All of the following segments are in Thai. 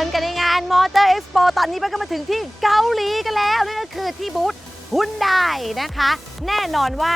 ินกันในงานมอเตอร์เอ็กซ์โปตอนนี้มันก็มาถึงที่เกาหลีกันแล้วนั่นก็คือที่บูธฮุนไดนะคะ แน่นอนว่า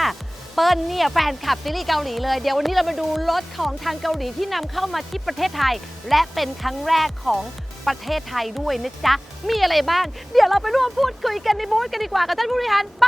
เปิ้ลเนี่ยแฟนคลับซีรีส์เกาหลีเลยเดี๋ยววันนี้เรามาดูรถของทางเกาหลีที่นำเข้ามาที่ประเทศไทย และเป็นครั้งแรกของประเทศไทยด้วยนะจ๊ะ มีอะไรบ้าง เดี๋ยวเราไปร่วมพูดคุยกันในบูธกันดีกว่ากับท่านผู้บริหารไป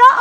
go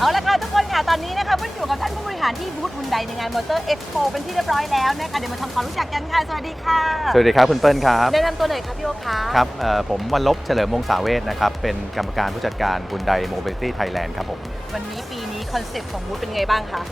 เอาละค่ะทุกคนค่ะ ตอนนี้นะคะเพิ่งอยู่กับท่านผู้บริหารที่บูธฮุนไดในงานมอเตอร์เอ็กซ์โปเป็นที่เรียบร้อยแล้วนะคะ เดี๋ยวมาทำความรู้จักกันค่ะ สวัสดีค่ะสวัสดีครับคุณเปิ้ลครับแนะนำตัวหน่อยครับพี่โอคะครับเอ่อผมวันลบเฉลิมวงศาเวทนะครับ เป็นกรรมการผู้จัดการ Hyundai Mobility Thailand ครับผม วันนี้ปีนี้คอนเซ็ปต์ของบูธเป็นไงบ้างคะ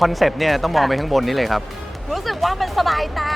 คอนเซปต์เนี่ยต้องมองไปข้างบนนี้เลยครับ รู้สึกว่ามันสบายตา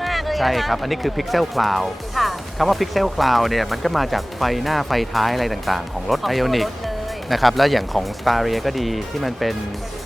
มากๆเลยนะะใช่ครับ อันนี้คือ Pixel Cloud ค่ะ คำว่า Pixel Cloud เนี่ยมันก็มาจากไฟหน้าไฟท้ายอะไรต่างๆ ของรถ ของตัว Ioniq รถเลย นะครับแล้วอย่างของ s t a r i a ก็ดีที่มันเป็น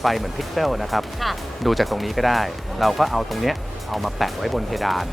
ไฟเหมือนพิกเซลนะครับค่ะ ดูจากตรงนี้ก็ได้ เราก็เอาตรงเนี้ยเอามาแปะไว้บนเพดาน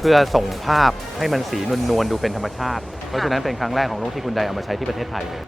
เพื่อส่งภาพให้มันสีนวลๆดูเป็นธรรมชาติ เพราะฉะนั้นเป็นครั้งแรกของโลกที่คุณไดเอามาใช้ที่ประเทศไทยเลย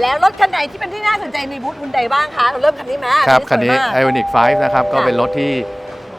แล้วรถคันไหนที่เป็นที่น่าสนใจในบูธฮุนไดบ้างคะ เราเริ่มคันนี้ไหมครับสวยคันนี้มาก Ioniq 5นะครับ ก็ค่ะเป็นรถที่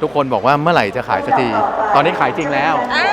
ทุกคนบอกว่าเมื่อไหร่จะขายสักที ตอนนี้ขายจริงแล้วอ่า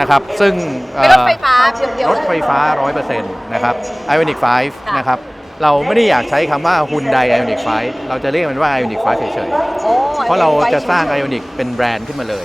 นะครับซึ่งเป็นรถไฟเอ่ฟ้าเพียวอๆรถไฟฟ้า 100%นะครับ Ioniq ค่ะ5นะครับ เราไม่ได้อยากใช้คำว่า Hyundai Ioniq 5 เราจะเรียกมันว่า Ioniq 5 เฉยโอ้ๆ เพราะเราจะสร้าง Ioniq เป็นแบรนด์ขึ้นมาเลย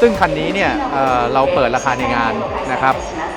ซึ่งคันนี้เนี่ยเอ่อเราเปิดราคาในงานนะครับ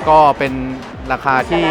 ก็เป็นราคาที่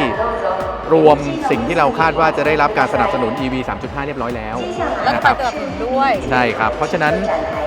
รวมสิ่งที่เราคาดว่าจะได้รับการสนับสนุน EV 3.5 เรียบร้อยแล้วแล้วก็นะไปครับสนับสนุนด้วย ใช่ครับ เพราะฉะนั้น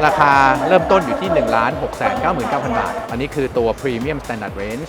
ราคาเริ่มต้นอยู่ที่ 1 6 9 9 0 0 0 บาท อันนี้คือตัว Premium Standard Range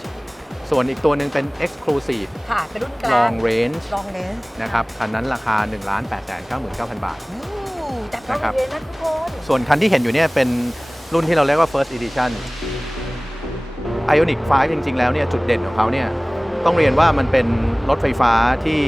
ส่วนอีกตัวหนึ่งเป็น Exclusive ค่ะ เป็นรุ่นกลาง Long Range ลองเลนส์นะครับ คันนั้นราคา 1 8 9 9 0 0 0บาทจัดนะลครัองบเลนส์นะทุกคนส่วนคันที่เห็นอยู่เนี่ยเป็นรุ่นที่เราเรียกว่า First Edition Ioniq 5จริง ๆ แล้วเนี่ยจุดเด่นของเขาเนี่ยต้องเรียนว่ามันเป็น รถไฟฟ้าที่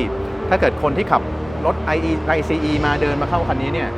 ถ้าเกิดคนที่ขับรถ IE ICE มาเดินมาเข้าคันนี้เนี่ย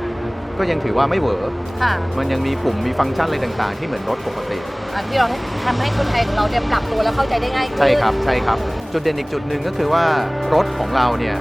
ก็ยังถือว่าไม่เหวอค่ะมันยังมีปุ่มมีฟังก์ชันอะไรต่างๆ ที่เหมือนรถปกติอันที่เราทำให้คนไทยของเราเนี่ยปรับตัวแล้วเข้าใจได้ง่ายขึ้นใช่ครับใช่ครับ จุดเด่นอีกจุดหนึ่งก็คือว่ารถของเราเนี่ย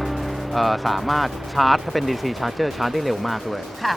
เอ่อสามารถชาร์จ ถ้าเป็น DC charger ชาร์จได้เร็วมากด้วย ค่ะ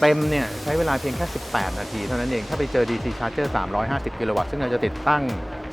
เต็มเนี่ยใช้เวลาเพียงแค่ 18 นาทีเท่านั้นเอง ถ้าไปเจอ DC charger 350 กิโลวัตต์ซึ่งเราจะติดตั้ง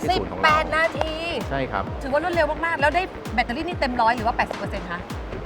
ที่ศูนย์ของเรา18 นาที ใช่ครับ ถือว่ารวดเร็วมาก ๆ แล้วได้แบตเตอรี่นี่เต็มร้อยหรือว่า 80%คะ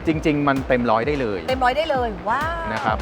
จริง ๆ มันเต็มร้อยได้เลยเต็มร้อยได้เลยว้าว นะครับ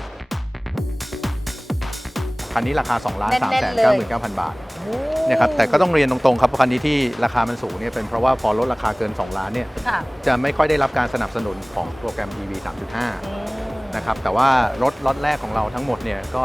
คันนี้ราคา2ล้าน3 9แน่นๆเลย9 0 0 0บาทโอ้นะครับแต่ก็ต้องเรียนตรงๆครับว่าคันนี้ที่ราคามันสูงเนี่ยเป็นเพราะว่าพอลดราคาเกิน 2 ล้านเนี่ยค่ะจะไม่ค่อยได้รับการสนับสนุนของโปรแกรม EV 3.5 อืม นะครับแต่ว่ารถล็อตแรกของเราทั้งหมดเนี่ยก็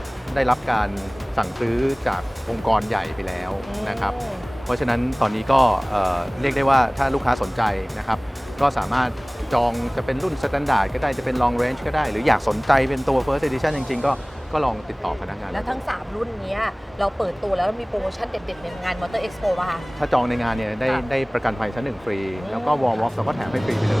ได้รับการสั่งซื้อจากองค์กรใหญ่ไปแล้วนะครับอืมเพราะฉะนั้นตอนนี้ก็เอ่อเรียกได้ว่าถ้าลูกค้าสนใจนะครับ ก็สามารถจองจะเป็นรุ่นสแตนดาร์ดก็ได้จะเป็น long range ก็ได้ หรืออยากสนใจเป็นตัว first edition จริง ๆ ก็ ก็ลองติดต่อพนักงานแล้วทั้ง 3 รุ่นเนี้ยเราเปิดตัวแล้วมีโปรโมชั่นเด็ดๆ ในงานมอเตอร์เอ็กซ์โปป่ะคะ ถ้าจองในงานเนี่ยได้ค่ะ ได้ประกันภัยชั้นหนึ่งฟรีอืมแล้วก็ wall box เราก็แถมให้ฟรีไปเลย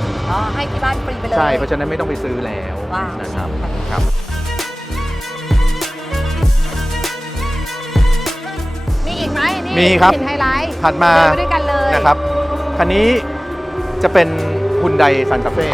อ๋อให้ที่บ้านฟรีไปเลย ใช่ เพราะฉะนั้นไม่ต้องไปซื้อแล้วว้าว นะครับค่ะครับ มีอีกไหมนี่มีครับเห็นไฮไลท์ถัดมาเดินไปด้วยกันเลยนะครับคันนี้จะเป็น Hyundai Santa Fe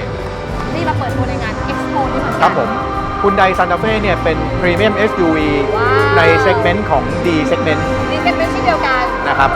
นี่มาเปิดตัวในงานเอ็กซ์โปนี่เหมือนกันครับผม Hyundai Santa Fe เนี่ยเป็น Premium SUV ว้าว ในเซกเมนต์ของ D segment นี่เป็นเป็นชื่อเดียวกันนะครับ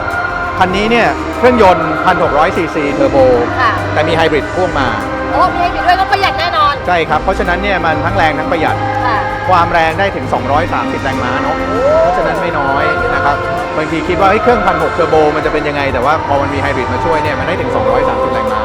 คันนี้เนี่ยเครื่องยนต์ 1,600 ซีซีเทอร์โบ ค่ะแต่มีไฮบริดพ่วงมา โอ้มีให้อยู่ด้วยก็ประหยัดแน่นอนใช่ครับ เพราะฉะนั้นเนี่ยมันทั้งแรงทั้งประหยัด ค่ะ ความแรงได้ถึง 230 แรงม้าเนาะ เพราะฉะนั้นไม่น้อยนะครับ บางทีคิดว่าเฮ้ยเครื่อง 1,600 เทอร์โบ มันจะเป็นยังไง แต่ว่าพอมันมีไฮบริดมาช่วยเนี่ย มันได้ถึง 230 แรงม้า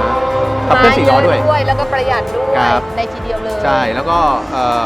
ขับเคลื่อนสี่ล้อด้วยมาเะแล้วก็ประหยัด ด้วย ครับ ในทีเดียวเลย ใช่แล้วก็เอ่อ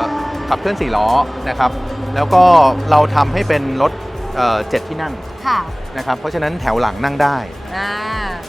ขับเคลื่อน4ล้อนะครับ แล้วก็เราทำให้เป็นรถเอ่อเจ็ดที่นั่งค่ะนะครับ เพราะฉะนั้นแถวหลังนั่งได้อ่า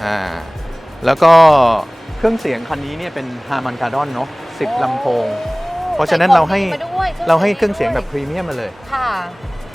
อ่าแล้วก็เครื่องเสียงคันนี้เนี่ยเป็นฮามันการ์ดอนเนาะ10ลำโพง เพราะฉะนั้นเราให้ ใส่ของดีมด้วยเราให้เครื่องเสียงแบบพรีเมียมมาเลย ค่ะ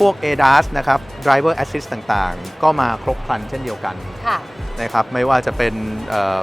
พวก ADAS นะครับ Driver Assist ต่างๆ ก็มาครบครันเช่นเดียวกันค่ะ นะครับ ไม่ว่าจะเป็นเอ่อ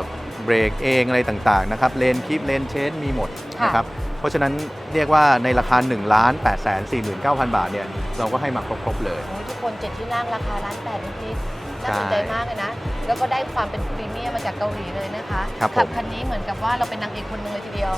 เบรกเองอะไรต่างๆนะครับเลนคีปเลนเชนมีหมดค่ะนะครับเพราะฉะนั้นเรียกว่าในราคา1ล้าน8 4 9 0 0 0 บาทเนี่ยเราก็ให้มาครบๆเลยโอ้ยทุกคนเจ็ดที่นั่งราคาล้านแปดนิดๆน่าสนใจมากเลยนะ แล้วก็ได้ความเป็นพรีเมียมมาจากเกาหลีเลยนะคะครับผมขัคันนี้เหมือนกับว่าเราเป็นนางเอกคนหนึงเลยทีเดียว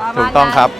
ประถูมาณกต้องนั้นครับ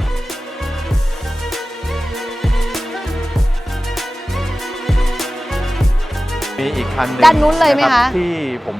มีอีกคันหนึ่งด้านนู้นเลยไหมรับคะที่ผม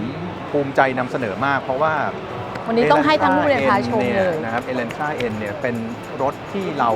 ภูมิใจนำเสนอมาก เพราะว่าวันนี้ต้องให้ทั้งผู้บริหารชมนี่เลยนะครับเอเลน a าเอ็นเนี่ยเป็นรถที่เรา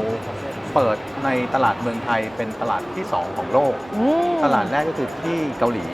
เปิดในตลาดเมืองไทยเป็นตลาดที่ 2 ของโลกอืมตลาดแรกก็คือที่เกาหลี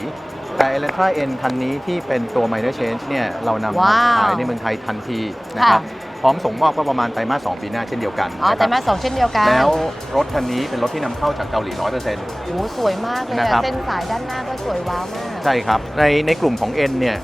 แต่ e l e n t r a N คันนี้ที่เป็นตัว minor change เนี่ยเรานำมาว้าวขายในเมืองไทยทันทีนะครับค่ะพร้อมส่งมอบก็ประมาณไตรมาส2ปีหน้าเช่นเดียวกันอ๋อนะคแต่รับมาสองเช่นเดียวกัน แล้วรถคันนี้เป็นรถที่นำเข้าจากเกาหลี100%โอ้สวยมากเลยนะอะครับเส้นสายด้านหน้าก็สวยว้าวมาก ใช่ครับ ในในกลุ่มของ N เนี่ย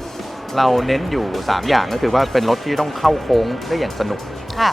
เราเน้นอยู่ 3 อย่างก็คือว่าเป็นรถที่ต้องเข้าโค้งได้อย่างสนุก ค่ะ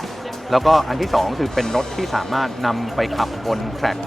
แล้วก็อันที่ 2 คือเป็นรถที่สามารถนำไปขับบน track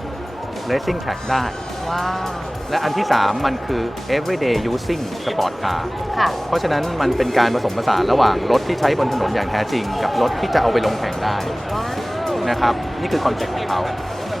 racing track ได้ ว้าว และอันที่ 3 มันคือ everyday using sport car ค่ะ เพราะฉะนั้นมันเป็นการผสมผสานระหว่างรถที่ใช้บนถนนอย่างแท้จริง กับรถที่จะเอาไปลงแข่งได้ว้าวนะครับ นี่คือคอนเซ็ปต์ของเขา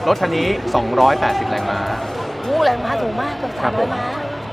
รถคันนี้ 280 แรงม้าโอ้แรงม้าสูงมากเกือบครัสามบร้ผอยม ม้า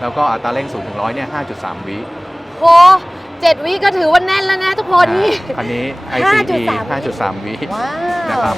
แล้วก็อัตราเร่ง0ถึง100เนี่ย5.3 วิ โหเจ็ดวิก็ถือว่าแน่นแล้วนะทุกคนนี่อ่าคันนี้ ICE 5.3 วิว้าว นะครับ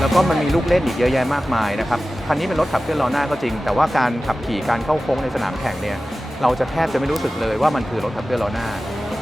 แล้วก็มันมีลูกเล่นอีกเยอะแยะมากมายนะครับ คันนี้เป็นรถขับเคลื่อนล้อหน้าก็จริง แต่ว่าการขับขี่การเข้าโค้งในสนามแข่งเนี่ย เราจะแทบจะไม่รู้สึกเลยว่ามันคือรถขับเคลื่อนล้อหน้า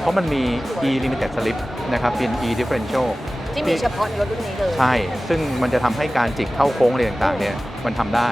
เพราะมันมี e limited slip นะครับ เป็น e differential ที่มีเฉพาะในรถรุ่นนี้เลยใช่ ซึ่งมันจะทำให้การจิกเข้าโค้งอะไรต่างๆเนี่ยมันทำได้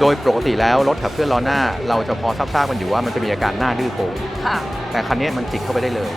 โดยปกติแล้วรถขับเคลื่อนล้อหน้า เราจะพอทราบๆกันอยู่ว่ามันจะมีอาการหน้าดื้อโค้งค่ะ แต่คันนี้มันจิกเข้าไปได้เลย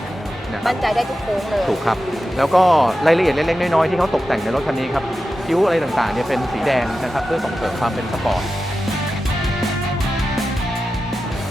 นะครับ มั่นใจได้ทุกโค้งเลย ถูกครับ แล้วก็รายละเอียดเล็กๆน้อยๆที่เขาตกแต่งในรถคันนี้ครับคิ้วอะไรต่างๆเนี่ยเป็นสีแดงนะครับเพื่อส่งเสริมความเป็นสปอร์ต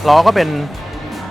ล้อก็เป็น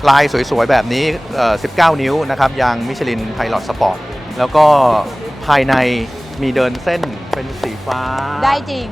ลายสวยๆ แบบนี้เอ่อ19 นิ้วนะครับยางมิชลินไพลอตสปอร์ตแล้วก็ ภายในมีเดินเส้นเป็นสีฟ้าได้จริง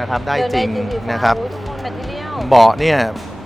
นะครับได้จริงเดินนะครับโอ้ยทุกคนแมทเทียลเบาะเนี่ย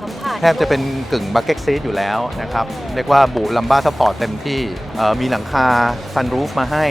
สัมผัสแทบจะเป็นกึ่งบักเก็ตซีทอยู่แล้วนะครับ เรียกว่าบุลัมบ้าสปอร์ตเต็มที่เอ่อมีหลังคาซันรูฟมาให้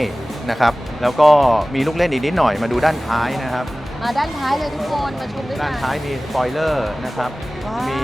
นะครับ แล้วก็มีลูกเล่นอีกนิดหน่อยมาดูด้านท้ายนะครับมาด้านท้ายเลยทุกคนมาชมด้วยด้านท้ายมีสปอยเลอร์นะครับว้าวมี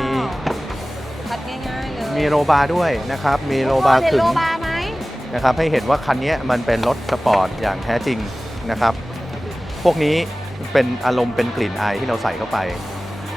คัดง่ายๆเลยมีโรบาร์ด้วยนะครับ มีโรบาร์เห็นขึงโรบาร์ไหม นะครับให้เห็นว่าคันนี้มันเป็นรถสปอร์ตอย่างแท้จริงนะครับ พวกนี้เป็นอารมณ์เป็นกลิ่นอายที่เราใส่เข้าไป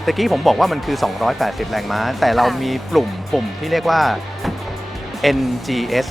ตะกี้ผมบอกว่ามันคือ 280 แรงม้า แต่เรามีปุ่มปุ่มที่เรียกว่า NGS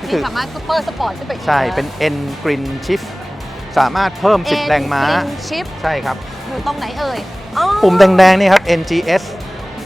ก็คืที่อสามารถซุปเปอร์สปอร์ตขึ้นไปอีกใช่ เป็น N Green Shift สามารถเพิ่ม 10 แรงม้าชิปใช่ครับ อยู่ตรงไหนเอ่ยอ๋อปุ่มแดงๆนี่ครับ NGS เ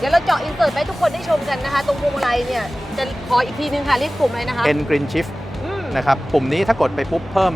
ดี๋ยวเราเจาะอินเสิร์ตไปให้ทุกคนได้ชมกันนะคะ ตรงพวงมาลัยเนี่ยจะขออีกทีนึงค่ะเรียกปุ่มอะไรนะคะ N Green Shift อืม นะครับ ปุ่มนี้ถ้ากดไปปุ๊บเพิ่ม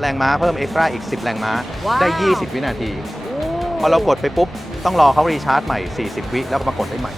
แรงม้าเพิ่มเอ็กซ์ตร้าอีก 10 แรงม้า ว้าว ได้ 20 วินาทีโอ้พอเรากดไปปุ๊บ ต้องรอเขารีชาร์จใหม่ 40 วิ แล้วก็มากดได้ใหม่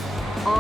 อ๋อ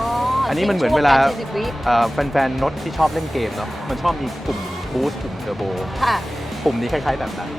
อัอันนี้มันเหมือนเวลา 40วิเอ่อแฟนๆรถที่ชอบเล่นเกมเนาะมันชอบมีปุ่มบูสต์ปุ่มเทอร์โบค่ะ ปุ่มนี้คล้ายๆแบบนั้น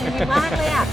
ดีมากเลยอะ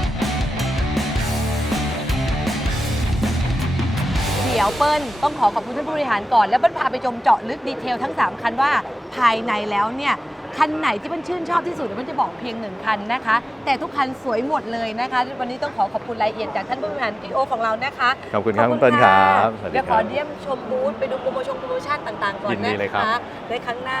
ดี๋ยวเปิ้ลต้องขอขอบคุณท่านผู้บริหารก่อน แล้วเปิ้ลพาไปชมเจาะลึกดีเทลทั้ง 3 คันว่าภายในแล้วเนี่ย คันไหนที่เปิ้ลชื่นชอบที่สุดเดี๋ยวเปิ้ลจะบอกเพียงหนึ่งคันนะคะ แต่ทุกคันสวยหมดเลยนะคะ วันนี้ต้องขอขอบคุณรายละเอียดจากท่านผู้บริหารพี่โอของเรานะคะขอบคุณครับคุณเปิ้ลครับสวัสดีเดี๋ยวคขรัอบเยี่ยมชมบูธไปดูโปรโมชั่นโปรโมชั่นต่างๆก่อนยินดีนะเลยครัคะบในครั้งหน้า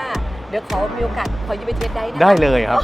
เดี๋ยวขอมีโอกาสขอยืมไปเทสได้นะ ได้เลยครับ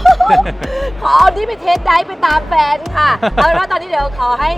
ขอเอานี่ไปเทสได้ไปตามแฟนค่ะ เอาเป็นว่าตอนนี้เดี๋ยวขอให้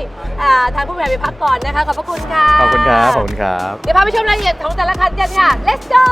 อ่าทางผู้บริหารไปพักก่อนนะคะ ขอบพระคุณค่ะขอบคุณครับ ขอบคุณครับ เดี๋ยวพาไปชมรายละเอียดของแต่ละคันกันค่ะ let's go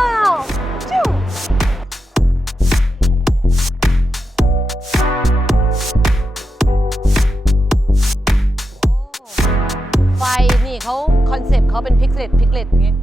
เขาเป็นพิกเลตพิกเลตอย่างนี้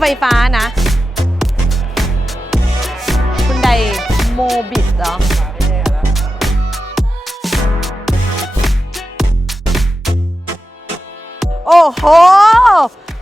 ไฟฟ้านะ คุณใดโมบิดเหรอโอ้โห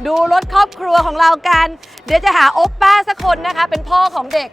ดูรถครอบครัวของเรากัน เดี๋ยวจะหาโอปป้าสักคนนะคะ เป็นพ่อของเด็ก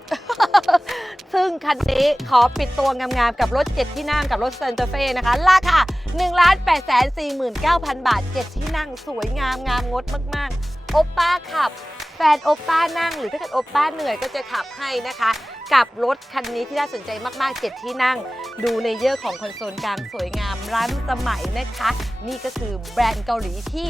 ซึ่งคันนี้ขอปิดตัวงามๆ กับรถ 7 ที่นั่งกับรถเซนเตอร์เฟ่นะคะ ราคา1 8 4 9 0 0 0 บาท 7 ที่นั่งสวยงามงามงดมากๆ โอป้าขับ แฟนโอป้านั่ง หรือถ้าเกิดโอป้าเหนื่อยก็จะขับให้นะคะ กับรถคันนี้ที่น่าสนใจมากๆ 7 ที่นั่ง ดูในเยอร์ของคอนโซลกลางสวยงามร้านสมัยนะคะ นี่ก็คือแบรนด์เกาหลีที่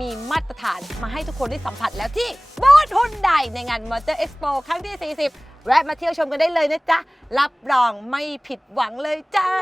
มีมาตรฐานมาให้ทุกคนได้สัมผัสแล้วที่บูธฮุนไดในงาน Motor Expo ครั้งที่ 40 แวะมาเที่ยวชมกันได้เลยนะจ๊ะ รับรองไม่ผิดหวังเลยจ้า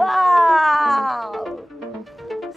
ว้าว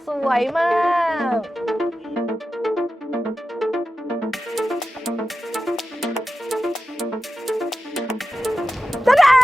สวยมากจ้าดา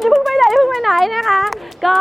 อย่าเพิ่งไปไหนอย่าเพิ่งไปไหนนะคะ ก็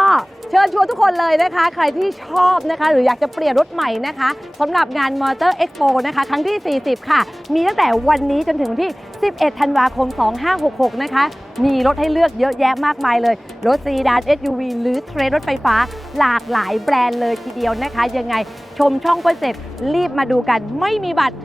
เชิญชวนทุกคนเลยนะคะ ใครที่ชอบนะคะ หรืออยากจะเปลี่ยนรถใหม่นะคะสำหรับงาน Motor Expo นะคะ ครั้งที่ 40 ค่ะ มีตั้งแต่วันนี้จนถึงวันที่ 11 ธันวาคม 2566 นะคะ มีรถให้เลือกเยอะแยะมากมายเลย รถซีดาน SUV หรือเทรนรถไฟฟ้าหลากหลายแบรนด์เลยทีเดียวนะคะ ยังไงชมช่องเพื่อเสร็จรีบมาดูกันไม่มีบัตร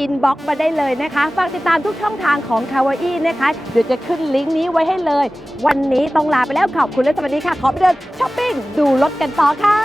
อินบ็อกซ์มาได้เลยนะคะ ฝากติดตามทุกช่องทางของคาวาอี้นะคะ เดี๋ยวจะขึ้นลิงก์นี้ไว้ให้เลย วันนี้ต้องลาไปแล้วขอบคุณและสวัสดีค่ะ ขอไปเดินช้อปปิ้งดูรถกันต่อค่ะ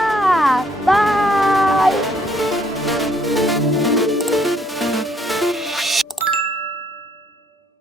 บาย